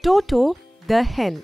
Toto the Hen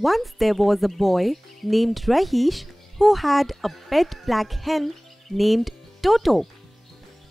Once there was a boy named Rahish who had a pet black hen named Toto.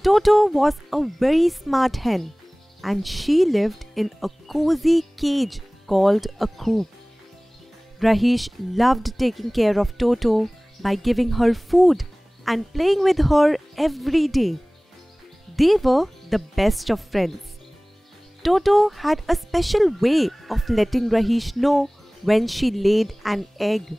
Toto was a very smart hen and she lived in a cozy cage called a coop. Rahish loved taking care of Toto by giving her food and playing with her every day. They were the best of friends. Toto had a special way of letting Rahish know when she laid an egg.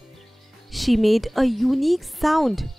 She made a unique sound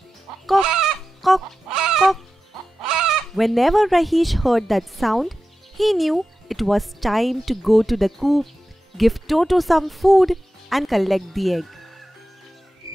cock, cock, cock. Whenever Rahish heard that sound, he knew it was time to go to the coop, give Toto some food, and collect the egg.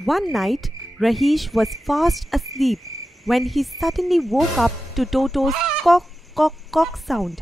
One night, Rahish was fast asleep when he suddenly woke up to Toto's cock, cock, cock sound.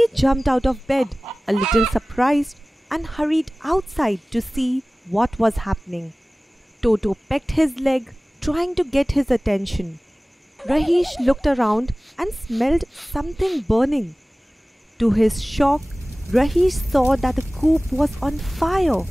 He jumped out of bed, a little surprised, and hurried outside to see what was happening. Toto pecked his leg, trying to get his attention. Rahish looked around and smelled something burning. To his shock, Rahish saw that the coop was on fire.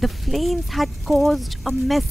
The flames had caused a mess.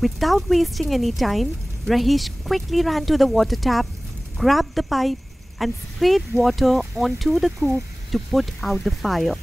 Without wasting any time, Rahish quickly ran to the water tap, grabbed the pipe, and sprayed water onto the coop to put out the fire.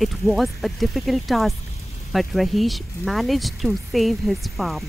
It was a difficult task, but Rahish managed to save his farm.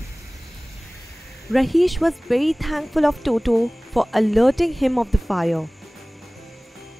Rahish was very thankful of Toto for alerting him of the fire.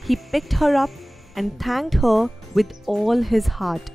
He picked her up and thanked her with all his heart.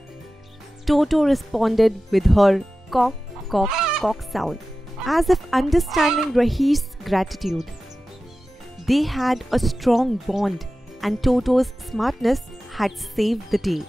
Toto responded with her cock, cock, cock sound, as if understanding Rahish's gratitude. They had a strong bond, and Toto's smartness had saved the day.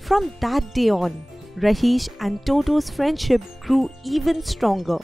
From that day on, Rahish and Toto's friendship grew even stronger.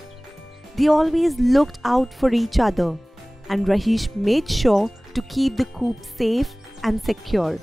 They always looked out for each other, and Rahish made sure to keep the coop safe and secure.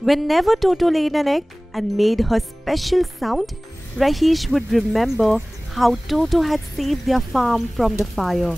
Whenever Toto laid an egg and made her special sound, Rahish would remember how Toto had saved their farm from the fire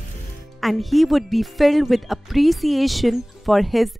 and he would be filled with appreciation for his